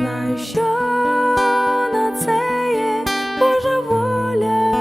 знаю, що на це є Божа воля,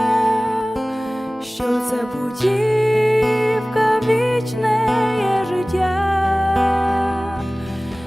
що це путівка вічне є життя,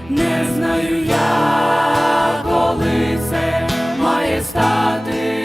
не знаю я, коли це має стати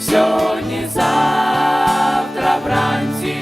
сьогодні, завтра, вранці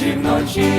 чи вночі,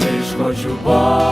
лиш хочу. Бо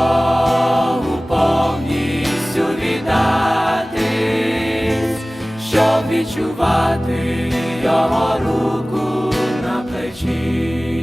відчувати його руку на плечі.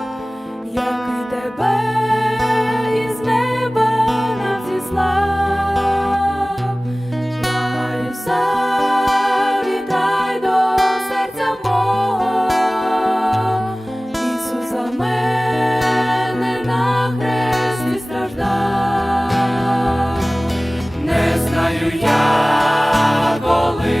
Я, коли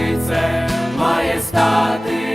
має статись.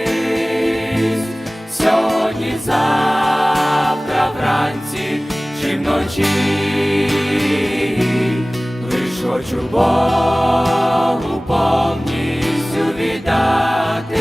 Сьогодні, завтра, вранці чи вночі, лиш хочу Богу повністю віддатись,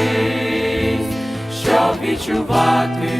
щоб відчувати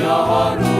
його руку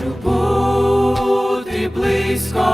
хочу бути близько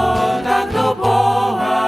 так до Бога,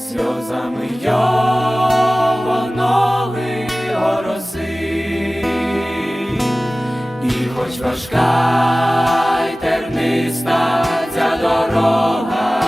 сльозами його ноги ороси, і хоч важка й терниста ця дорога,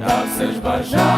та все ж бажаю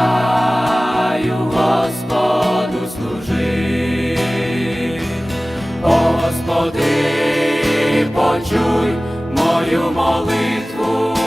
почуй мою молитву,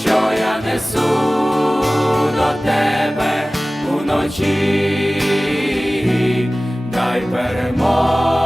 що я несу до Тебе уночі, дай перемогу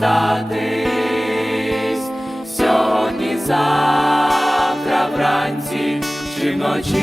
має статись сьогодні, завтра, вранці чи вночі,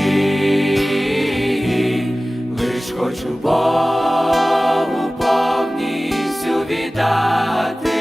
лиш хочу Богу повністю віддатись,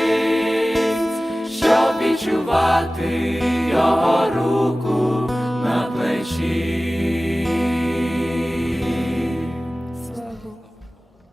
щоб відчувати його руку.